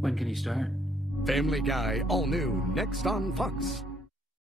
When can he start? Family Guy, all new, next on Fox.